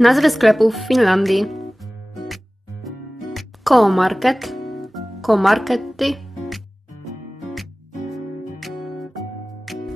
Nazwy sklepów w Finlandii. K-Market, K-Marketti,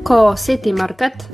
K-City Market,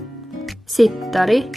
Sittari,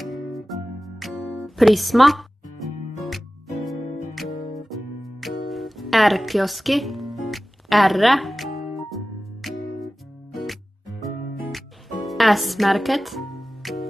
Prisma, R-kioski, R, S-märket,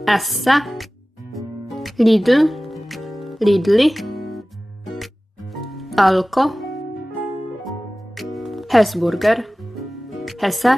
S, Lidl, Lidli, Alko, Hesburger, Hesse,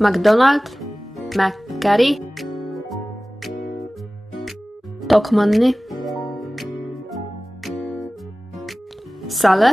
McDonald, Mäkkäri, Tokmanni, Sale.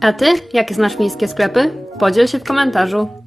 A ty, jakie znasz miejskie sklepy? Podziel się w komentarzu.